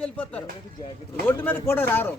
వెళ్ళిపోతారు రోడ్డు మీద కూడా రారు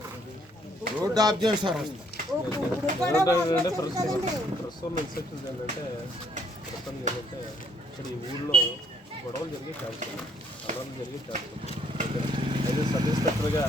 రోడ్డు ఆఫ్ చేస్తారు ఏంటంటే ప్రస్తుతం ఇన్స్ట్రక్షన్స్ ఏంటంటే ప్రస్తుతం ఏంటంటే ఇక్కడ ఈ ఊళ్ళో గొడవలు జరిగే ఛాన్స్ అలవాట్లు జరిగే ఛాన్స్ అయితే సబ్ ఇన్స్పెక్టర్గా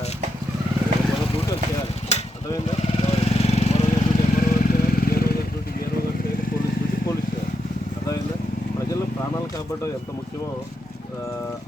మన డ్యూటీ చేయాలి అర్థమైందా ఎంఆర్ఓ గారి డ్యూటీ ఎంఆర్ఓ గారు చేయాలి ఏరో గారి డ్యూటీ ఏరో గారు చేయాలి పోలీస్ డ్యూటీ పోలీస్ చేయాలి అర్థమైందా ప్రజల ప్రాణాలు కాపాడడం ఎంత ముఖ్యమో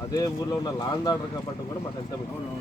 అదే ఊర్లో ఉన్న లాండ్ ఆర్డర్ కాపాడడం కూడా మాకు ఎంత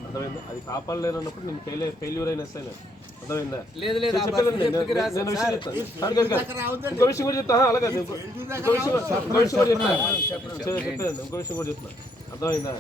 అర్థమైందా? అది కాపాడలేనప్పుడు నేను ఫెయిల్ ఫెయిల్యూర్ అయిన ఎస్ఐ అర్థమైందా? లేదు లేదు నేను- విషయం సార్. చెప్తాను. ఇంకో విషయం కూడా చెప్తా అలాగే ఇంకో విషయం ఇంకో విషయం కూడా చెప్తాను. చెప్పండి ఇంకో విషయం కూడా చెప్తున్నా అర్థమైందా?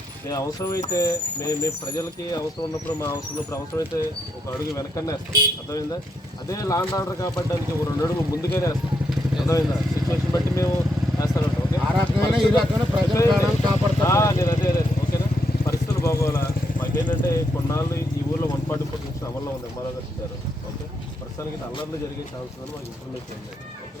మేము అవసరమైతే మేము మేము ప్రజలకి అవసరం ఉన్నప్పుడు మా అవసరం ఉన్నప్పుడు అవసరమైతే ఒక అడుగు వెనకనే వేస్తాం అర్థమైందా? అదే లాండ్ ఆర్డర్ కాపాడడానికి ఒక రెండు అడుగులు ముందుగానే వేస్తాం అర్థమైందా? సిచ్యువేషన్ బట్టి మేము వేస్తానంట ఓకే ఆ రకమైన ఈ రకమైన ప్రజల ప్రాణాలు కాపాడతారు ఆ, నేను అదే అదే ఓకేనా పరిస్థితులు బాగోవాలా మాకేంటంటే కొన్నాళ్ళు ఈ ఊర్లో వన్ ఫార్టీ ఫోర్ నుంచి అమల్లో ఉంది ఎంఆర్ఓ గారు ఇచ్చారు ఓకే ప్రస్తుతానికి అల్లర్లు జరిగే ఛాన్స్ ఉందని మాకు ఇన్ఫర్మేషన్ ఉంది. ఓకే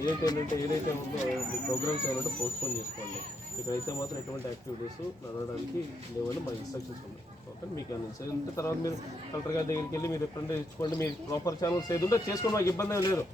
ఏదైతే ఏంటంటే ఏదైతే ఉందో మీ ప్రోగ్రామ్స్ ఏమంటే పోస్ట్పోన్ చేసుకోండి. ఇక్కడైతే మాత్రం ఎటువంటి యాక్టివిటీస్ నడవడానికి లేవని మా ఇన్స్ట్రక్షన్స్ ఉన్నాయి. ఓకే మీకు అనిపించింది ఉంటే తర్వాత మీరు కలెక్టర్ గారి దగ్గరికి వెళ్ళి మీరు రిప్రజెంట్ ఇచ్చుకోండి. మీ ప్రాపర్ ఛానల్స్ ఏది ఉంటే చేసుకోండి మాకు ఇబ్బంది లేదు.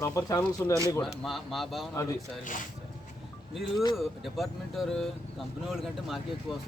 ప్రాపర్ ఛానల్స్ ఉన్నాయి అన్నీ కూడా. మా మా భావన వినండి సార్. మీరు డిపార్ట్మెంట్ వారు కంపెనీ వాళ్ళ కంటే మాకే ఎక్కువ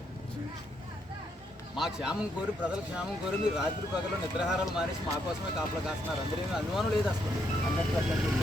మా క్షేమం కోరి ప్రజల క్షేమం కోరి మీరు రాత్రి పగలు నిద్రాహారాలు మానేసి మా కోసమే కాపలా కాస్తున్నారు. అందరూ అనుమానం లేదు అసలు.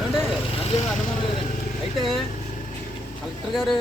అంటే అందుకేమీ అనుమానం లేదండి. అయితే కలెక్టర్ గారు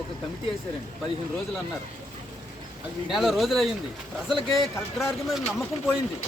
ఒక కమిటీ వేశారండి. పదిహేను రోజులు అన్నారు. నెల రోజులు అయ్యింది. ప్రజలకి కలెక్టర్ గారికి మీద నమ్మకం పోయింది.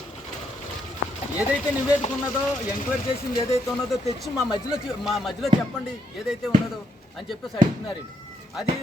ఏదైతే నివేదిక ఉన్నదో ఎంక్వైరీ చేసింది ఏదైతే ఉన్నదో తెచ్చి మా మధ్యలో మా మధ్యలో చెప్పండి ఏదైతే ఉన్నదో అని చెప్పేసి అడుగుతున్నారండి. అది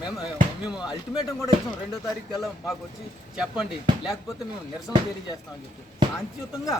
మేము మేము అల్టిమేటం కూడా ఇచ్చాం. రెండో తారీఖు కల్లా మాకు వచ్చి చెప్పండి. లేకపోతే మేము నిరసన తెలియజేస్తామని చెప్పి. శాంతియుతంగా.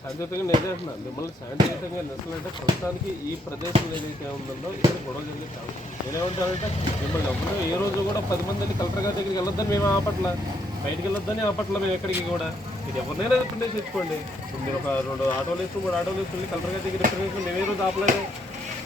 శాంతియుతంగా నిర్దేశం మిమ్మల్ని శాంతియుతంగా నిలబడంటే ప్రస్తుతానికి ఈ ప్రదేశంలో ఏదైతే ఉందో ఇక్కడ గొడవ జరిగే ఛాన్స్ నేనేమంటానంటే మిమ్మల్ని ఎవరు ఏ రోజు కూడా పది మంది కలెక్టర్ గారి దగ్గరికి వెళ్ళొద్దని మేము ఆపట్ల. బయటికి వెళ్ళొద్దని ఆపట్ల మేము ఎక్కడికి కూడా. మీరు ఎవరినైనా రిప్రజెంట్ తెచ్చుకోండి మీరు ఒక రెండు ఆటోలు వేసుకుని మూడు ఆటోలు వేసుకుని కలెక్టర్ గారి దగ్గర రిప్రజెంట్ మేము ఏ రోజు ఆపలేదు.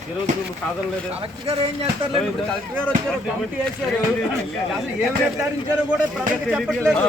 ఈ రోజు మేము కాదనలేదు కలెక్టర్ గారు ఏం చేస్తారు ఇప్పుడు కలెక్టర్ గారు వచ్చారు కమిటీ వేశారు. అసలు ఏం నిర్ధారించారో కూడా ప్రజలకు చెప్పట్లేదు.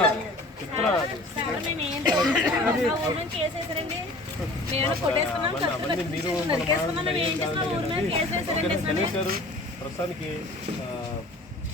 చెప్తున్నా సార్ మేము ఏం చేస్తున్నాం? మా ఊరి మీద కేసు వేసారండి మేము కొట్టేస్తున్నాం ఖర్చు పెట్టుకుని నరికేస్తున్నాం మేము ఏం చేస్తున్నాం? ఊరి మీద కేసు వేసారండి అసలు గణేష్ గారు ప్రస్తుతానికి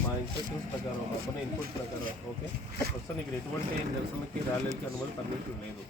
మా ఇన్స్ట్రక్షన్స్ ప్రకారం మా కొన్ని ఇన్పుట్స్ ప్రకారం ఓకే? ప్రస్తుతానికి ఇక్కడ ఎటువంటి నిరసనకి ర్యాలీలకి అనుమతి పర్మిషన్ లేదు.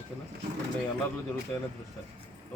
ఓకేనా? కొన్ని అల్లర్లు జరుగుతాయనే దృష్ట్యా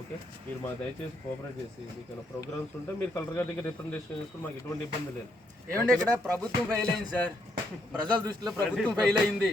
ఓకే? మీరు మా దయచేసి కోఆపరేట్ చేసి మీకు ఏమైనా ప్రోగ్రామ్స్ ఉంటే మీరు కలెక్టర్ గారి దగ్గర రిప్రజెంటేషన్ చేసుకుని మాకు ఎటువంటి ఇబ్బంది లేదు. ఏమండి ఇక్కడ ప్రభుత్వం ఫెయిల్ అయింది సార్. ప్రజల దృష్టిలో ప్రభుత్వం ఫెయిల్ అయింది.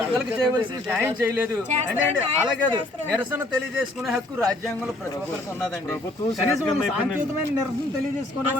ప్రజలకు చేయవలసిన న్యాయం చేయలేదు. అంటే అలా కాదు. నిరసన తెలియజేసుకునే హక్కు రాజ్యాంగంలో ప్రతి ఒక్కరికి ఉన్నదండి. కనీసం మనం శాంతియుతమైన నిరసన తెలియజేసుకునే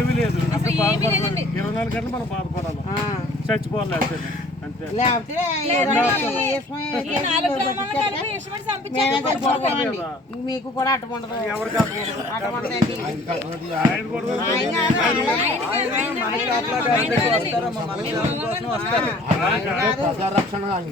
ఏమీ లేదు అసలు ఇరవై నాలుగు గంటలు మనం బాధపడాలి చచ్చిపోవాలి అంతే లేకపోతే మీకు కూడా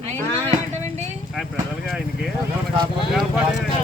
ఆయన ప్రజలుగా ఆయనకి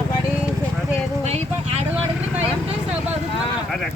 పడి చెప్పలేదు భయప- ఆడవాడిని భయంతో స- బతుకుతున్నాం. అది ఎక్కడ ఆ ఉండాలి బతికేది కదా సరే.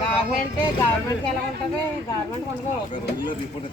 గవర్నమెంట్ గవర్నమెంట్ ఎలా ఉంటుంది? గవర్నమెంట్ ఉండదు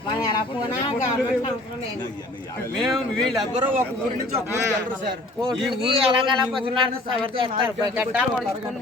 మనం ఎలా పోయినా గవర్నమెంట్ అవసరం లేదు. మేము వీళ్ళెవ్వరూ ఒక ఊరి నుంచి ఒక ఊరికి వెళ్ళరు సార్. ఈ ఊరికి ఎలాగలా పొద్దున్నారు సవర్ చేస్తారు? గడ్డాలు పొడుచుకుని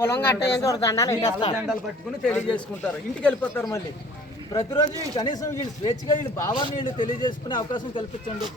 పొలం గట్ట ఏం దండాలు జెండాలు పట్టుకుని తెలియజేసుకుంటారు. ఇంటికి వెళ్ళిపోతారు మళ్ళీ. ప్రతిరోజు కనీసం వీళ్ళు స్వేచ్ఛగా వీళ్ళు భావాన్ని వీళ్ళు తెలియజేసుకునే అవకాశం కల్పించండి.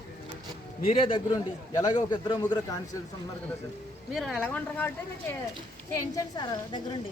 మీరే దగ్గరుండి. ఎలాగో ఒక ఇద్దరు ముగ్గురు కాన్స్టిట్యూన్స్ ఉన్నారు కదా సార్. మీరు ఎలా ఉంటారు కాబట్టి మీరు చే- చేయించండి సార్ దగ్గరుండి.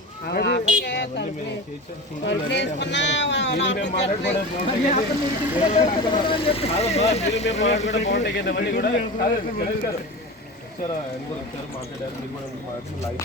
వేసుకున్నా వచ్చారా ఆయన కూడా వచ్చారు మాట్లాడారు. మీరు కూడా మాట్లాడి లైవ్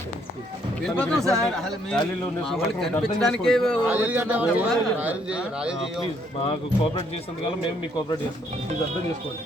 ప్లీజ్ మాకు కోఆపరేట్ చేసినందుకు మేము మీకు కోఆపరేట్ చేస్తాం. ప్లీజ్ అర్థం చేసుకోండి.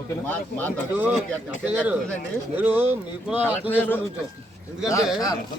ఓకేనా? మీరు మీకు కూడా అర్థం చేసుకోండి. కొంచెం. ఎందుకంటే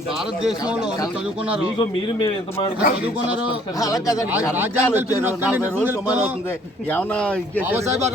భారతదేశంలో చదువుకున్నారు. మీరు మేము ఎంత చదువుకున్నారు? బాబాసాహెబ్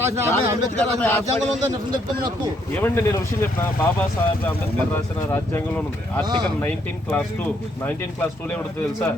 ఏమండి నేను విషయం చెప్పిన బాబాసాహెబ్ అంబేద్కర్ రాసిన రాజ్యాంగంలో ఉంది. Article nineteen clause two nineteen clause two లో ఏమిటో తెలుసా?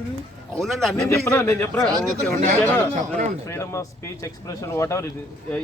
అవునండి అన్ని నేను చెప్పనా నేను చెప్పనా. Freedom of speech expression whatever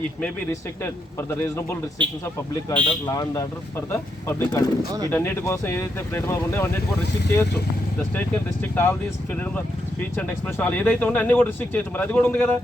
it may be restricted for the reasonable restrictions of public order law and order for the public order వీటన్నిటి కోసం ఏదైతే ఫ్రీడమ్ ఆఫ్ ఉన్నాయో అన్నిటి కూడా రిస్ట్రిక్ట్ చేయొచ్చు. The state can restrict all these freedom of speech and expression all ఏదైతే ఉన్నాయో అన్ని కూడా రిస్ట్రిక్ట్ చేయొచ్చు. మరి అది కూడా ఉంది కదా.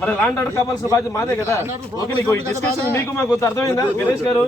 మరి లా అండ్ ఆర్డర్ కావాల్సిన బాధ్యత మాదే కదా? ఓకే నీకు ఈ డిస్కషన్ మీకు మాకు అర్థమైందా? వీరేష్ గారు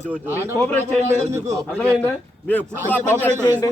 కోఆపరేట్ చేయండి. అర్థమైందా? కోఆపరేట్ చేయండి.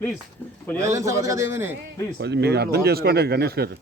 ప్లీజ్ ప్లీజ్ మీరు అర్థం చేసుకోండి గణేష్ గారు.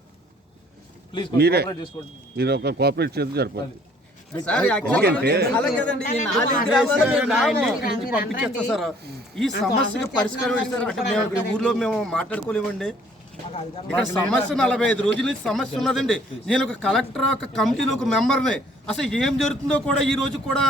ప్లీజ్ మీరే. కోఆపరేట్ చేసుకోండి. మీరు ఒక కోఆపరేట్ చేస్తే సరిపోతుంది సార్ యాక్చువల్లీ అలా కదండి ఈ సమస్యకి పరిష్కారం ఇస్తారు అంటే మేము ఇక్కడ ఊర్లో మేము మాట్లాడుకోలేమండి. ఇక్కడ సమస్య నలభై ఐదు రోజుల నుంచి సమస్య ఉన్నదండి. నేను ఒక కలెక్టర్ ఒక కమిటీలో ఒక మెంబర్ని. అసలు ఏం జరుగుతుందో కూడా ఈ రోజు కూడా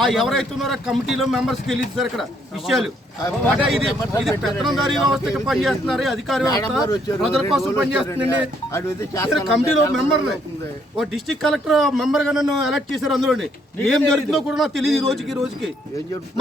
ఆ ఎవరైతే ఉన్నారో కమిటీలో మెంబర్స్ తెలియదు సార్ ఇక్కడ విషయాలు. అంటే ఇది ఇది పెత్తనందారీ వ్యవస్థకి పనిచేస్తున్నారు అధికార వ్యవస్థ ప్రజల కోసం పనిచేస్తుందండి నేను కమిటీలో మెంబర్ ఓ డిస్ట్రిక్ట్ కలెక్టర్ మెంబర్గా నన్ను ఎలక్ట్ చేశారు అందులోని. ఏం జరుగుతుందో కూడా నాకు తెలియదు ఈ రోజుకి రోజుకి.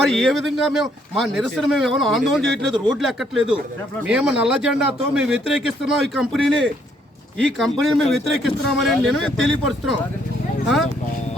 మరి ఏ విధంగా మేము మా నిరసన మేము ఎవరు ఆందోళన చేయట్లేదు రోడ్లు ఎక్కట్లేదు. మేము నల్ల జెండాతో మేము వ్యతిరేకిస్తున్నాం ఈ కంపెనీని ఈ కంపెనీని మేము వ్యతిరేకిస్తున్నామని నేను తెలియపరుస్తున్నాం?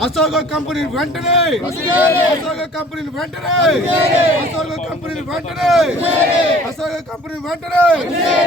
అశోక కంపెనీ వెంటనే! అశోక కంపెనీ వెంటనే! అశోక కంపెనీ వెంటనే! అశోక కంపెనీ వెంటనే!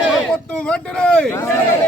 ప్రభుత్వం వెంటనే!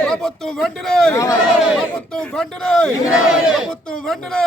ప్రభుత్వం వెంటనే! ప్రభుత్వం వెంటనే! ప్రభుత్వం వెంటనే!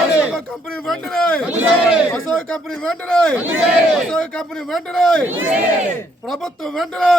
అశోక కంపెనీ వెంటనే! అశోక కంపెనీ వెంటనే! అశోక కంపెనీ వెంటనే! ప్రభుత్వం వెంటనే!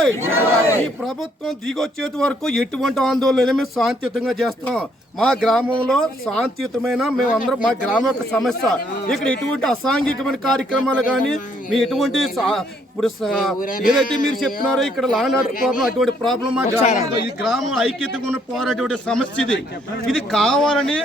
ఈ ప్రభుత్వం దిగొచ్చేది వరకు ఎటువంటి ఆందోళన మేము శాంతియుతంగా చేస్తాం. మా గ్రామంలో శాంతియుతమైన మేమందరం మా గ్రామం యొక్క సమస్య. ఇక్కడ ఎటువంటి అసాంఘికమైన కార్యక్రమాలు కానీ మీ ఎటువంటి ఇప్పుడు ఏదైతే మీరు చెప్తున్నారో ఇక్కడ లాండ్ ఆర్డర్ ప్రాబ్లం అటువంటి ప్రాబ్లం మా గ్రామంలో ఈ గ్రామం ఐక్యతగా ఉన్న పోరాటటువంటి సమస్య ఇది. ఇది కావాలని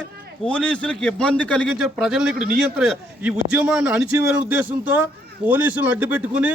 పోలీసులకు ఇబ్బంది కలిగించే ప్రజల్ని ఇక్కడ నియంత్ర ఈ ఉద్యమాన్ని అణిచివేయ ఉద్దేశంతో పోలీసులు అడ్డు పెట్టుకుని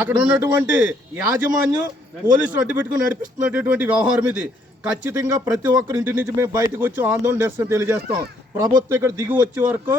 అక్కడ ఉన్నటువంటి యాజమాన్యం పోలీసులు అడ్డు పెట్టుకుని నడిపిస్తున్నటువంటి వ్యవహారం ఇది. ఖచ్చితంగా ప్రతి ఒక్కరి ఇంటి నుంచి మేము బయటకు వచ్చి ఆందోళన నిరసన తెలియజేస్తాం. ప్రభుత్వం ఇక్కడ దిగి వచ్చే వరకు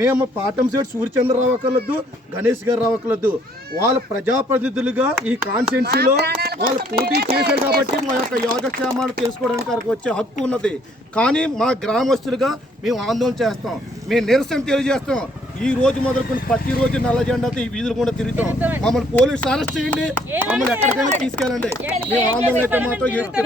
మేము పాటంశెట్టి సూర్యచంద్రరావు ఒకలద్దు గణేష్ గారు రావకలద్దు వాళ్ళ ప్రజాప్రతినిధులుగా ఈ కాన్స్టిట్యున్సీలో వాళ్ళు పోటీ చేశారు కాబట్టి మా యొక్క యోగక్షేమాలు తెలుసుకోవడానికి వచ్చే హక్కు ఉన్నది. కానీ మా గ్రామస్తులుగా మేము ఆందోళన చేస్తాం. మేము నిరసన తెలియజేస్తాం. ఈ రోజు మొదలుకొని ప్రతి రోజు నల్ల జెండాతో ఈ వీధులు కూడా తిరుగుతాం. మమ్మల్ని పోలీసు అరెస్ట్ చేయండి. మమ్మల్ని ఎక్కడికైనా తీసుకెళ్ళండి. మేము ఆందోళన అయితే మాత్రం ఎట్టి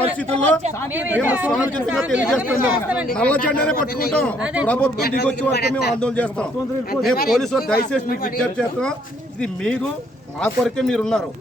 పరిస్థితుల్లో మేము తెలియజేస్తున్నాం. నల్ల జెండానే పట్టుకుంటాం. ప్రభుత్వం దిగొచ్చే వరకు మేము ఆందోళన చేస్తాం. మేము పోలీసు వారు దయచేసి మీకు విజ్ఞప్తి చేస్తాం. ఇది మీరు మా కొరకే మీరు ఉన్నారు.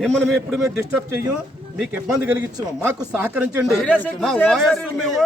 మిమ్మల్ని మేము ఎప్పుడు మేము డిస్టర్బ్ చెయ్యం మీకు ఇబ్బంది కలిగించాం మాకు సహకరించండి. మా వాయస్ మేము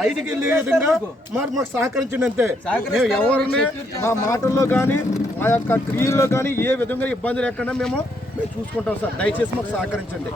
బయటికి వెళ్ళే విధంగా మరి మాకు సహకరించండి అంతే. మేము ఎవరిని మా మాటల్లో కానీ మా యొక్క క్రియల్లో కానీ ఏ విధంగా ఇబ్బంది లేకుండా మేము మేము చూసుకుంటాం సార్. దయచేసి మాకు సహకరించండి.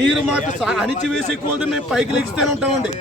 మీరు మాకు అణిచివేసే కొలది మేము పైకి లెగిస్తూనే ఉంటామండి.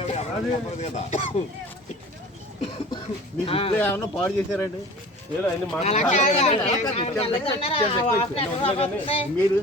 మీ ఇంట్లో ఏమన్నా పాడు చేశారండి? మీరు.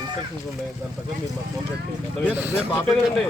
ఇన్స్ట్రక్షన్స్ ఉన్నాయి దాని ప్రకారం మీరు మాకు కదండి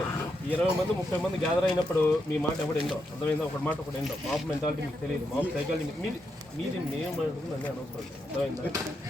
ఈ ఇరవై మంది ముప్పై మంది గ్యాదర్ అయినప్పుడు మీ మాట ఎవడు ఎండో అర్థమైందా? ఒక మాట ఒకటి ఎండో మాప్ మెంటాలిటీ మీకు తెలియదు. మాప్ సైకాలజీ మీకు మీది మీది మేము అడుగుతుంది అన్నీ అనవసరం. అర్థమైందా?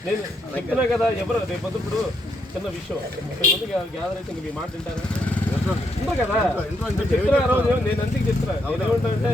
నేను చెప్తున్నా కదా ఎవరు? రేపు ఇప్పుడు చిన్న విషయం. ముప్పై మంది గ్యాదర్ అయితే మీ మాట వింటారా? ఉండరు కదా. మీరు చెప్తున్నా ఆ రోజు నేను అందుకే చెప్తున్నా నేను ఏమంటానంటే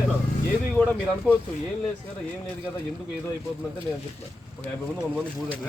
ఏది కూడా మీరు అనుకోవచ్చు. ఏం లేదు కదా ఏం లేదు కదా ఎందుకు ఏదో అయిపోతుందంటే నేను చెప్తున్నా ఒక యాభై మంది వంద మంది కూడాలి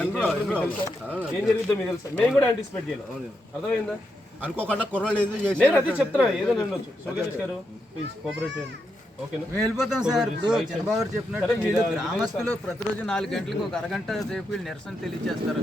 ఏం జరుగుతుందో మీకు తెలుసా? మేము కూడా యాంటిసిపేట్ చేయాలి. అర్థమైందా? అనుకోకుండా కుర్రోళ్ళు ఏదో నేను అది చెప్తున్నా ఏదో ఉండొచ్చు సుగణేష్ గారు ప్లీజ్ కోఆపరేట్ చేయండి. వెళ్ళిపోతాం సార్. ఇప్పుడు చంద్రబాబు గారు చెప్పినట్టు వీళ్ళు గ్రామస్తులు ప్రతిరోజు నాలుగు గంటలకు ఒక అరగంట సేపు వీళ్ళు నిరసన తెలియజేస్తారు.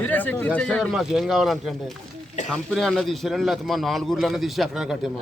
మీరే శక్తి మాకు ఏం కావాలంటే కంపెనీ అన్నది తీసారండి లేకపోతే మా నాలుగురులు అన్నది తీసి అక్కడ కట్టేమా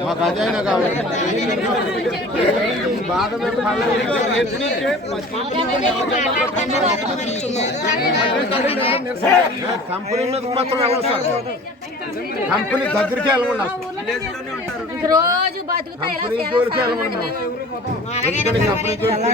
మాకు అదే అయినా కావాలి. కంపెనీ మీద మాత్రం సార్. కంపెనీ దగ్గరికి కంపెనీ జోలికి కంపెనీ జోలికి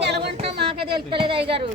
తెలగొంటాం మాకే తెలుస్తలేదు అయ్యగారు.